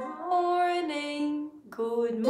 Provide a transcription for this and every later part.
morning, good morning,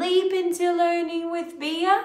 leap into learning with Bia?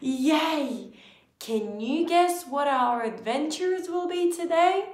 Yay! Can you guess what our adventures will be today?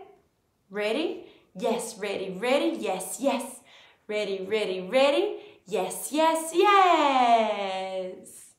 Ready? Yes, ready, ready, yes, yes. Ready, ready, ready, yes, yes, yes.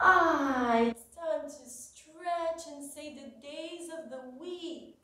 Ah, it's time to stretch and say the days of the week.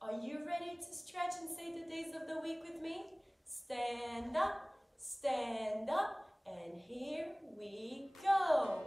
Are you ready to stretch and say the days of the week with me? Stand up, stand up, and here we go.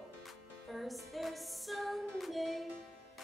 First there's Sunday,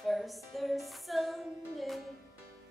first there's Sunday,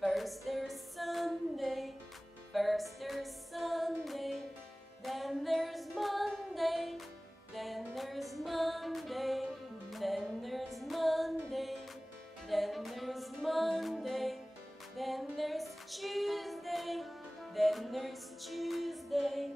first there's Sunday, first there's Sunday, then there's Monday, then there's Monday, then there's Monday, then there's Monday, then there's Tuesday, then there's Tuesday,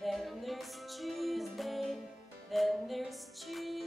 then there's Tuesday, then there's Tuesday,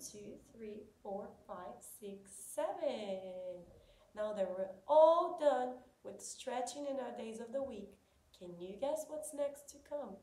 two, three, four, five, six, seven. Now that we're all done with stretching in our days of the week, can you guess what's next to come?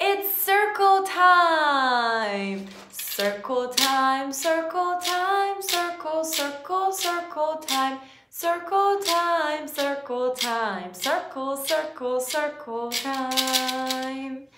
It's circle time! Circle time, circle time, circle, circle, circle time. Circle time, circle time, circle, circle, circle time.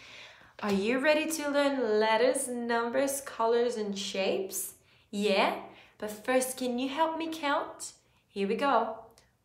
Are you ready to learn letters, numbers, colors, and shapes? Yeah? But first, can you help me count? Here we go.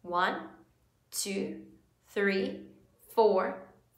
One, two, three, four,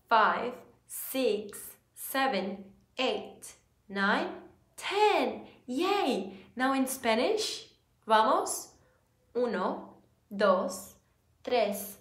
five, six, seven, eight, nine, ten. Yay! Now in Spanish, vamos. Uno, dos, tres,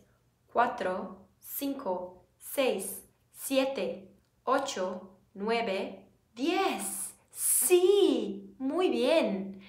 cuatro, cinco, seis, siete, ocho, nueve, diez. Sí, muy bien.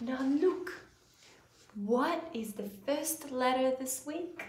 Now look, what is the first letter this week?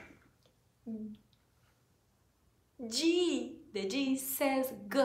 G. The G says G.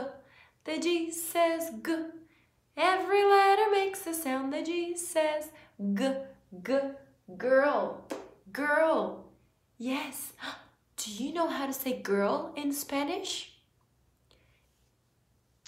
The G says G. Every letter makes a sound. The G says G. G. Girl. Girl. Yes. Do you know how to say girl in Spanish?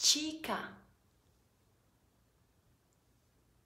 Chica.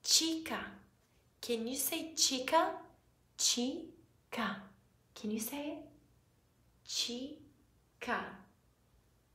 chica. Can you say chica? Chica. Can you say it? Chica.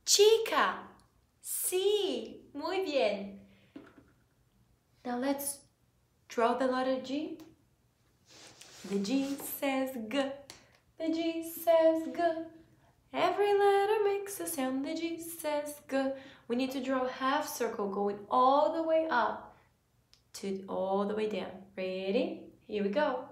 Chica. Sí. Muy bien. Now let's draw the letter G. The G says G. The G says G. Every letter makes a sound. The G says G. We need to draw a half circle going all the way up to all the way down. Ready? Here we go.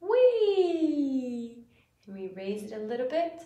Wee! And we raise it a little bit.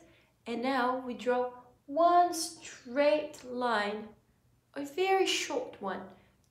And now we draw one straight line, a very short one.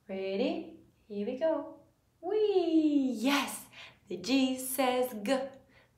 Ready? Here we go. Wee! Yes! The G says G.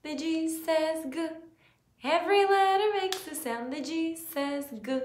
The G says G. Every letter makes a sound. The G says G.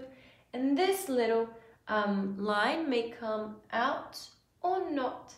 And this little um, line may come out or not.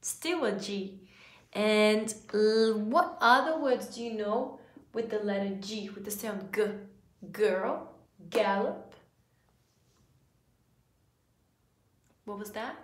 Still a G. And what other words do you know with the letter G, with the sound G? Girl, gallop. What was that?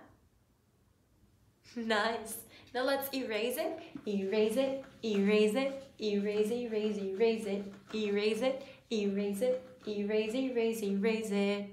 Nice. Now let's erase it. Erase it, erase it, erase, erase, erase it, erase it, erase it, erase, erase, erase it.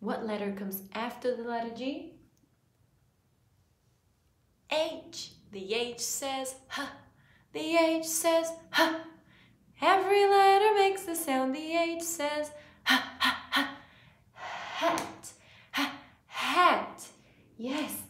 What letter comes after the letter G? H. The H says huh. The H says huh. Every letter makes the sound. The H says ha ha ha. Hat. Ha, hat. Yes.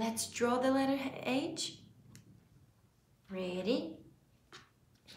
Let's draw the letter H. Ready?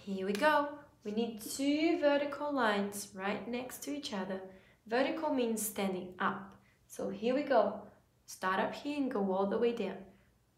Here we go. We need two vertical lines right next to each other. Vertical means standing up. So here we go. Start up here and go all the way down.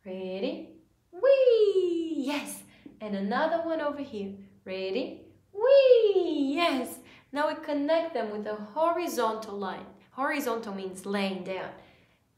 Ready? Wee! Yes. And another one over here. Ready? Wee! Yes. Now we connect them with a horizontal line. Horizontal means laying down.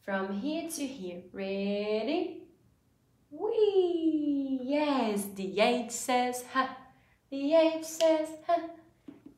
From here to here. Ready? Wee! Yes, the H says ha. The H says ha.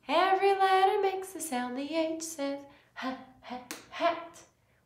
Every letter makes a sound. The H says ha, ha, hat.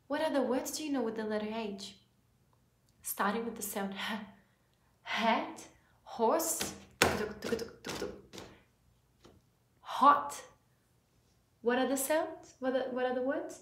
What other words do you know with the letter H? Starting with the sound ha. Hat, horse, hot. What are the sounds? What are, what are the words?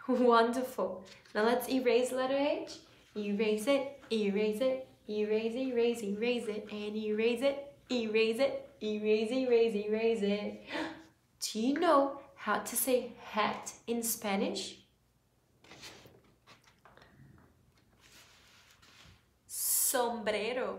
Wonderful. Now let's erase letter H. Erase it, erase it, erase, erase, erase it, and erase it, erase it, erase, erase, erase it. Do you know how to say hat in Spanish? Sombrero.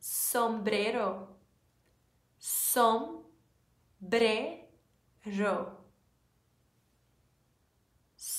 Sombrero. Sombrero.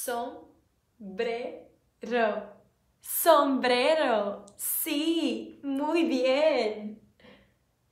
Sombrero. Sombrero. Sí, muy bien.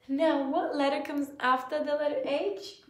Now, what letter comes after the letter H?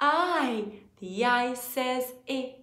I. The I says I.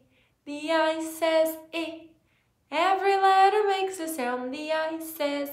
The I says I. Every letter makes a sound. The I says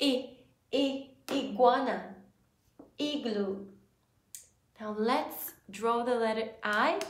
I. I. Iguana. Igloo. Now let's draw the letter I.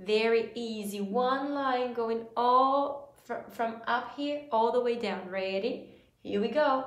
Very easy. One line going all from, from up here all the way down. Ready? Here we go.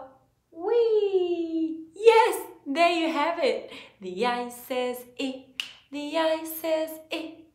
Wee! Yes, there you have it. The I says E, The I says E.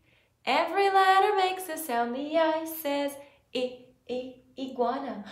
Every letter makes a sound. The I says E, I. Iguana.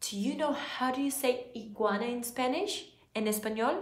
Do you know how do you say iguana in Spanish? En español?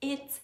It's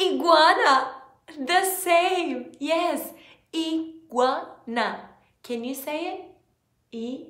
iguana. The same. Yes. Iguana. Can you say it?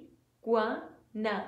Iguana.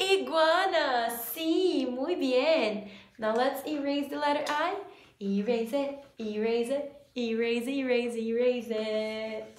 Iguana. Sí, muy bien. Now let's erase the letter I. Erase it, erase it, erase, erase, erase it.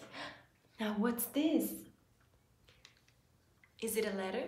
Now what's this? Is it a letter?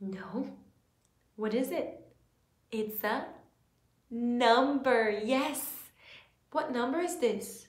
No. What is it? It's a number. Yes. What number is this?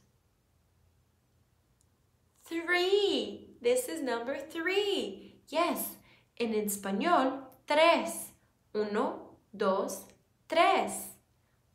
Three. This is number three. Yes. En español, tres. Uno, dos, tres.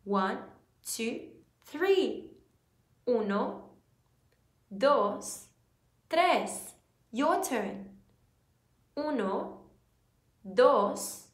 One, two, three. Uno, dos, tres. Your turn. Uno, dos,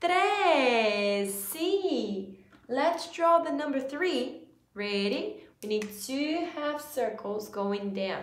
tres. Sí. Let's draw the number three. Ready? We need two half circles going down.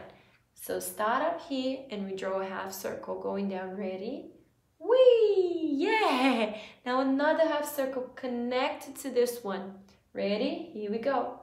So start up here and we draw a half circle going down. Ready? Whee! Yeah! Now another half circle connected to this one. Ready? Here we go.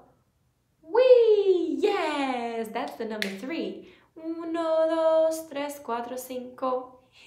Whee! Yes! That's the number three. Uno, dos, tres, cuatro, cinco.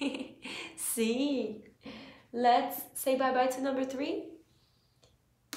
sí. Let's say bye-bye to number three.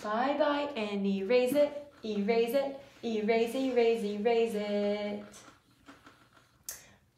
Bye-bye and erase it, erase it, erase, erase, erase it.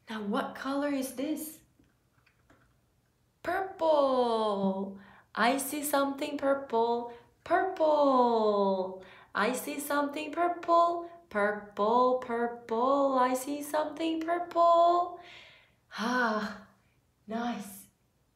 Now what color is this? Purple. I see something purple, purple. I see something purple, purple, purple. I see something purple. Ah, nice.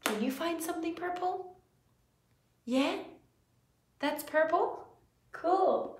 Can you find something purple? Yeah? That's purple? Cool.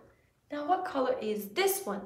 Now what color is this one?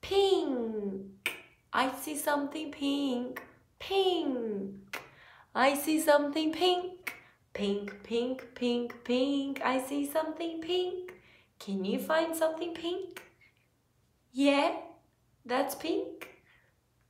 Pink. I see something pink. Pink. I see something pink. Pink, pink, pink, pink. I see something pink. Can you find something pink? Yeah, that's pink.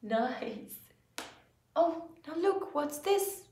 Nice. Oh, now look, what's this?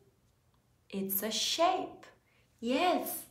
It's a shape. Yes.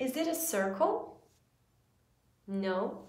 Is it a circle? No.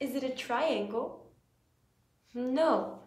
Is it a triangle? No.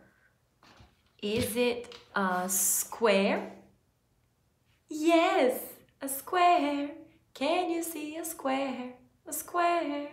Is it a square? Yes, a square. Can you see a square? A square.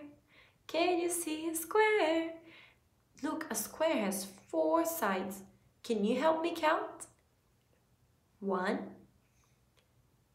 Can you see a square? Look, a square has four sides. Can you help me count? One,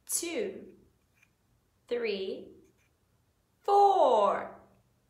two, three, four.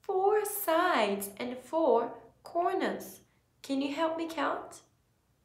Four sides and four corners. Can you help me count?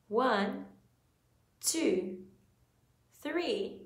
One, two, three,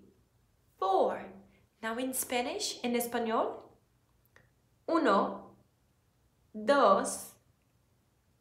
four. Now in Spanish, en español. Uno, dos,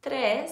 tres,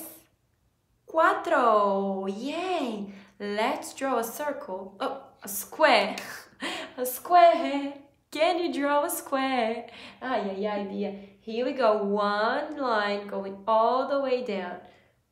cuatro. Yay! Let's draw a circle. Oh, a square. a square. Can you draw a square? Ay, ay, ay, Bia. Here we go. One line going all the way down.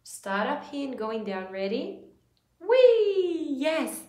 Start up here and going down. Ready? Whee! Yes.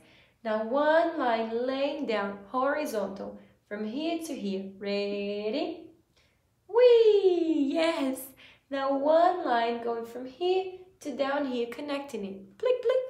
Now one line laying down horizontal from here to here. Ready? Whee! Yes. Now one line going from here to down here connecting it. Click, click.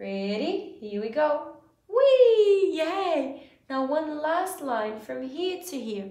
Ready? Here we go. Whee! Yay! Now one last line from here to here.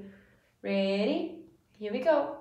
Ready? Here we go.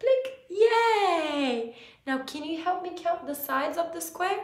Click. Yay! Now can you help me count the sides of the square?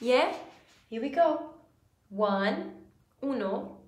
Yeah? Here we go. One, uno.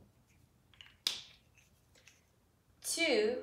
Two,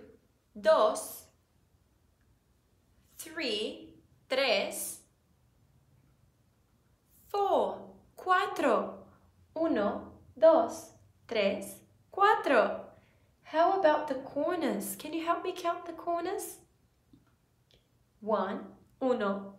dos. Three, tres. Four, cuatro. Uno, dos, tres, cuatro. How about the corners? Can you help me count the corners? One, uno.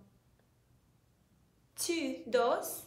Two, dos.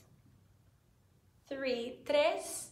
Three, tres.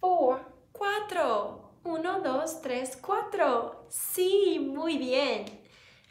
Four, cuatro. Uno, dos, tres, cuatro. Sí, muy bien.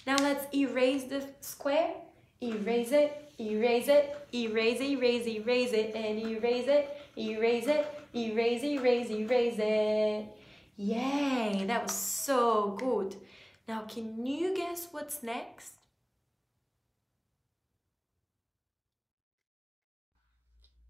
Now let's erase the square. Erase it, erase it, erase, erase, erase it, and erase it, erase it, erase, erase, erase it. Yay, that was so good. Now can you guess what's next?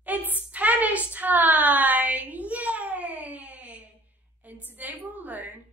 It's Spanish time! Yay! And today we'll learn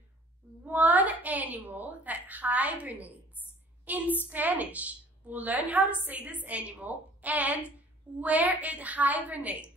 one animal that hibernates. In Spanish, we'll learn how to say this animal and where it hibernates.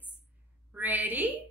Ready?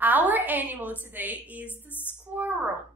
Our animal today is the squirrel.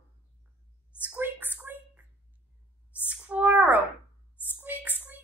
Squeak, squeak. Squirrel. Squeak, squeak.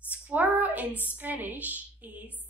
Squirrel in Spanish is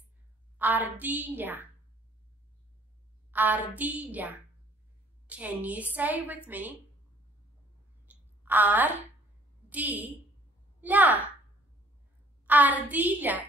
ardilla. Ardilla. Can you say with me? Ardilla. Ardilla.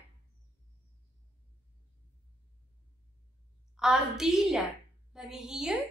Ardilla. Let me hear.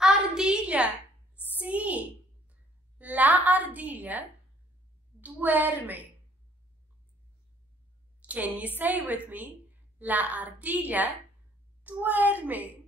Ardilla. Sí. La ardilla duerme. Can you say with me? La ardilla duerme.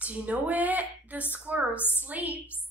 Do you know where the squirrel sleeps?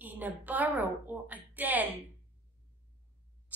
In a burrow or a den.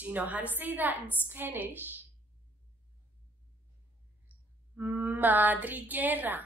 Do you know how to say that in Spanish? Madriguera.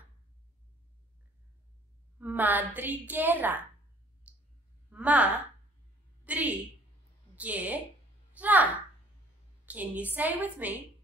Madriguera. Madriguera. Can you say with me?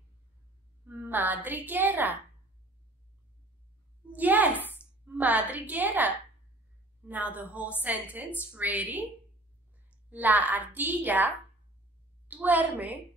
Madriguera. Yes, madriguera. Now the whole sentence. Ready? La ardilla duerme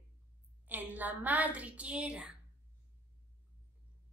en la madriguera.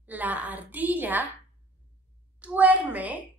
La ardilla duerme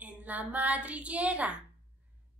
en la madriguera.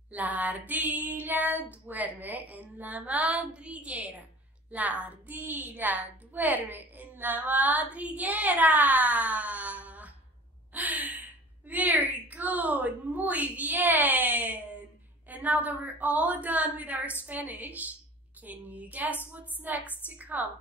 La ardilla duerme en la madriguera. La ardilla duerme en la madriguera. Very good. Muy bien. And now that we're all done with our Spanish, can you guess what's next to come?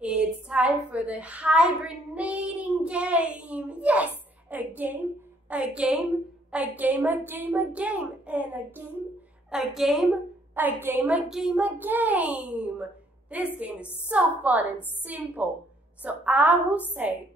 It's time for the hibernating game. Yes, a game, a game, a game, a game, a game, and a game, a game, a game, a game, a game. This game is so fun and simple. So I will say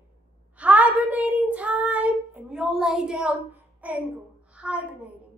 hibernating time and you'll lay down and go hibernating.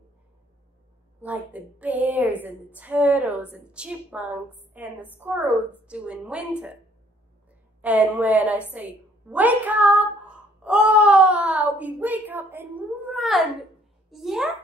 Like the bears and the turtles and the chipmunks and the squirrels do in winter. And when I say, wake up, oh, we wake up and run. Yeah?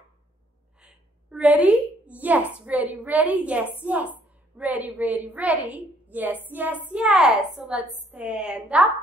Ready? Yes, ready, ready, yes, yes. Ready, ready, ready, yes, yes, yes. So let's stand up,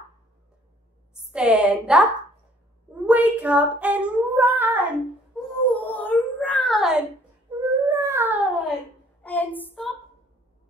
stand up, wake up and run. Ooh, run, and stop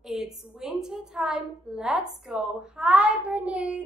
it's winter time. Let's go hibernating.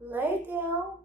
Lay down.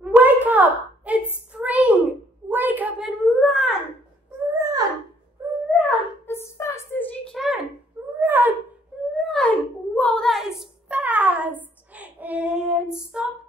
Wake up! It's spring! Wake up and run! Run! Run! As fast as you can! Run! Run! Whoa, that is fast! And stop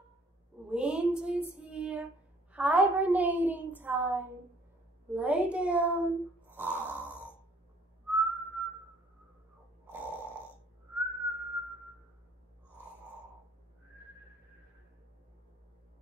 Winter is here, hibernating time. Lay down.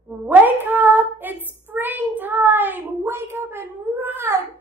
Wake up! It's springtime! Wake up and run!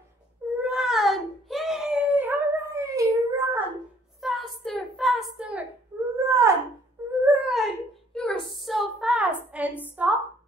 Run! Yay! Hooray! Run! Faster! Faster! Run! Run! You are so fast! And stop!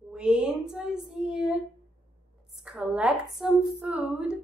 Winter is here. Let's collect some food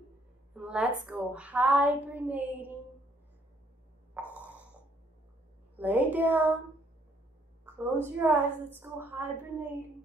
and let's go hibernating. Lay down. Close your eyes. Let's go hibernating.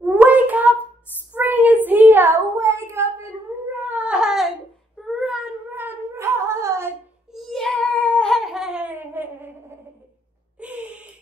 Wake up! Spring is here! Wake up and run! Run, run, run! Yay!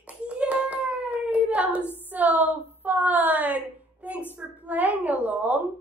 Yay! That was so fun! Thanks for playing along.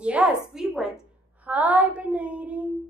Yes, we went hibernating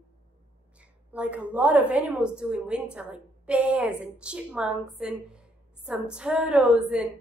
like a lot of animals do in winter, like bears and chipmunks and some turtles and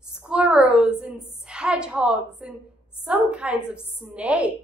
squirrels and hedgehogs and some kinds of snakes.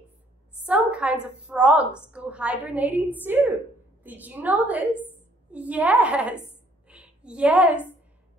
Some kinds of frogs go hibernating too. Did you know this? Yes. Yes.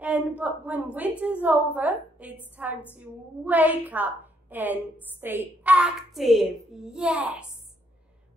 And but when winter's over, it's time to wake up and stay active. Yes.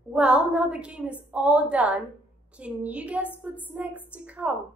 Well, now the game is all done. Can you guess what's next to come?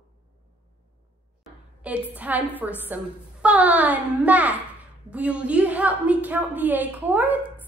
It's time for some fun math. Will you help me count the acorns?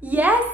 Yes?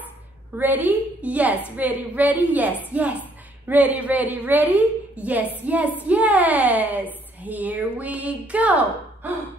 Ready? Yes. Ready, ready? Yes, yes. Ready, ready, ready? Yes, yes, yes. Here we go.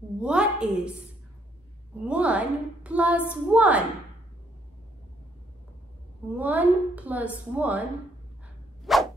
What is 1 plus 1? 1 plus 1, 2.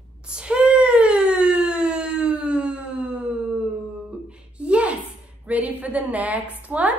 Yes, ready for the next one?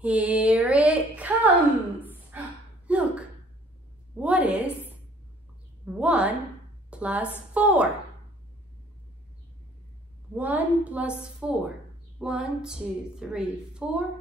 Here it comes. Look, what is 1 plus 4? 1 plus 4. 1, 2, 3, 4,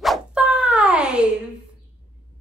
5.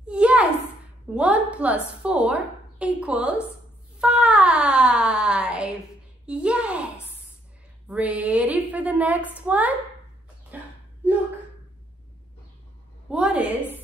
Yes, 1 plus 4 equals 5. Yes. Ready for the next one? Look. What is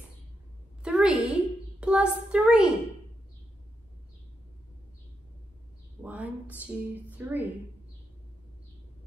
3 plus 3? 1, 2, 3,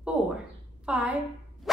4, 5,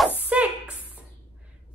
6.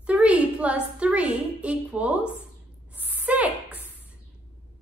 3 plus 3 equals 6.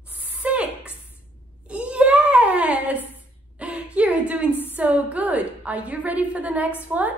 6. Yes! You're doing so good. Are you ready for the next one?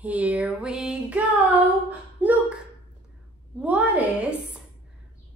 Here we go. Look, what is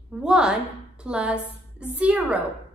1 plus 0?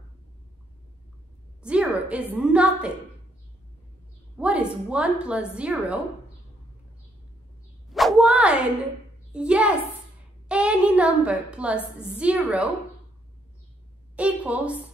0 is nothing. What is 1 plus 0? 1! Yes, any number plus 0 equals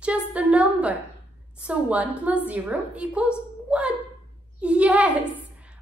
just the number. So 1 plus 0 equals 1. Yes!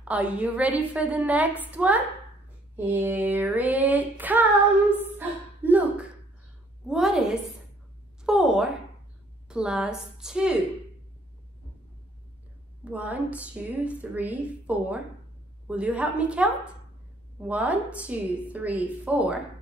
Are you ready for the next one? Here it comes. Look, what is 4 plus 2? 1, 2, 3, 4. Will you help me count? One, two, three, four,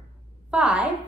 five,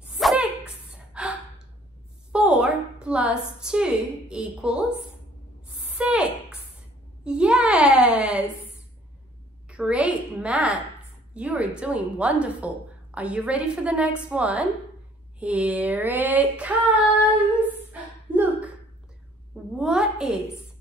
six. Four plus two equals six. Yes. Great math. You are doing wonderful. Are you ready for the next one? Here it comes. What is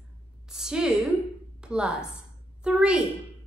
two plus three?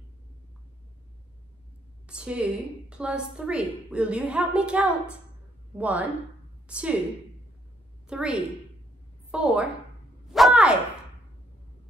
2 plus 3. Will you help me count? 1, 2, 3, 4, 5.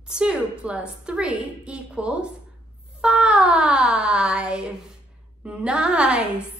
2 plus 3 equals 5. Nice.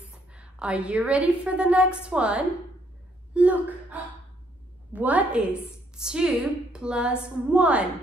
Are you ready for the next one? Look, what is 2 plus 1?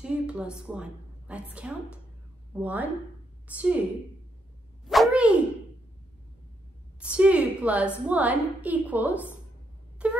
2 plus 1. Let's count. 1, 2, three. Two plus one equals three.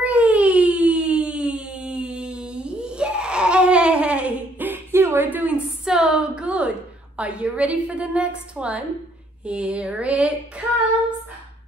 Yay! You are doing so good. Are you ready for the next one? Here it comes.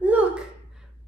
Look,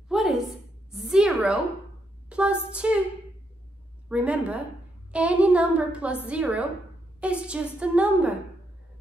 what is zero plus two? Remember, any number plus zero is just a number.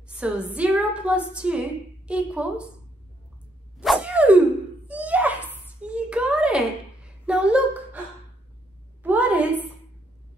So zero plus two equals Two! Yes! You got it! Now look, what is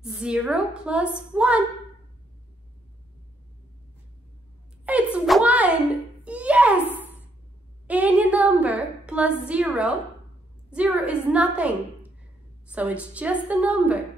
zero plus one? It's one! Yes! Any number plus zero, zero is nothing. So it's just a number.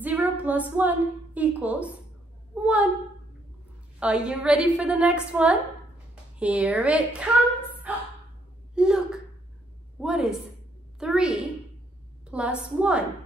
Zero plus one equals one. Are you ready for the next one? Here it comes. Look, what is 3 plus 1?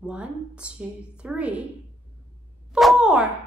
1, 2, 3, 4.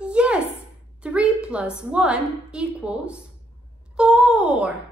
Yes, 3 plus 1 equals 4.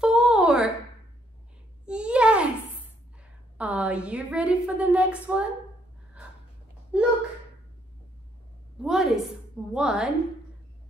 4. Yes. Are you ready for the next one? Look, what is 1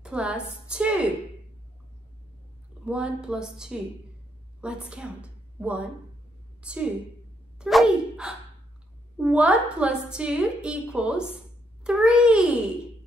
plus 2? 1 plus 2. Let's count. 1, 2, 3. 1 plus 2 equals 3.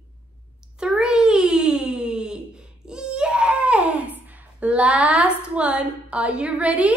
3. Yes! Last one. Are you ready?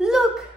Look.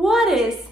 What is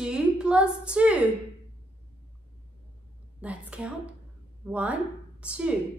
2 plus 2? Let's count. One, two,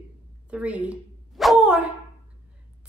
three, four.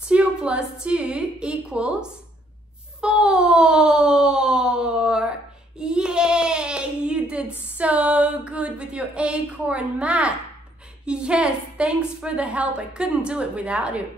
Two plus two equals four. Yay! You did so good with your acorn math. Yes, thanks for the help. I couldn't do it without you.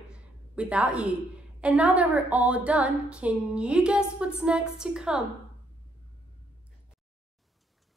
Without you. And now that we're all done, can you guess what's next to come?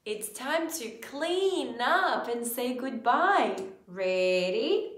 It's time to clean up and say goodbye. Ready?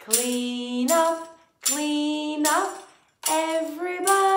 Clean up, clean up. Everybody,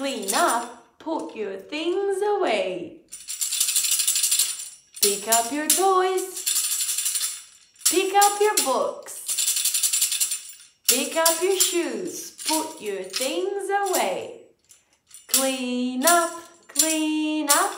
Clean up. Put your things away. Pick up your toys. Pick up your books. Pick up your shoes. Put your things away. Clean up, clean up.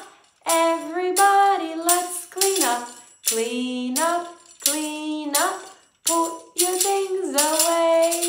Everybody, let's clean up. Clean up, clean up. Put your things away.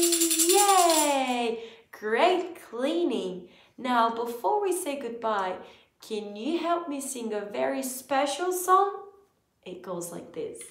Yay! Great cleaning. Now, before we say goodbye, can you help me sing a very special song? It goes like this.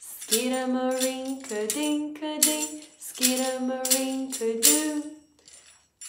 Skidamarinka-dinka-ding, skidamarinka-doo.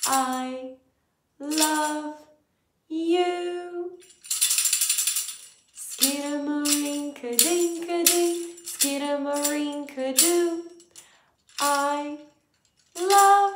I love you. Skidamarinka-dinka-ding, skidamarinka-doo. I love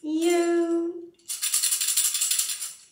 you.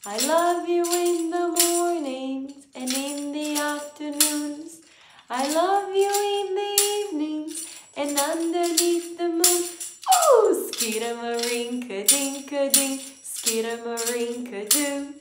I love you in the mornings and in the afternoons. I love you in the evenings and underneath the moon. Oh, skidamarinka dinka ding, skidamarinka doo.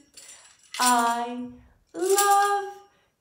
I love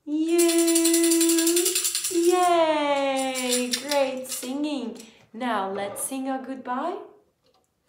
you. Yay! Great singing. Now let's sing a goodbye.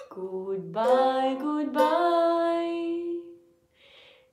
Goodbye, goodbye.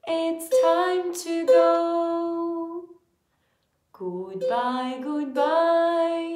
It's time to go. Goodbye, goodbye.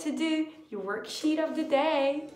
To do your worksheet of the day.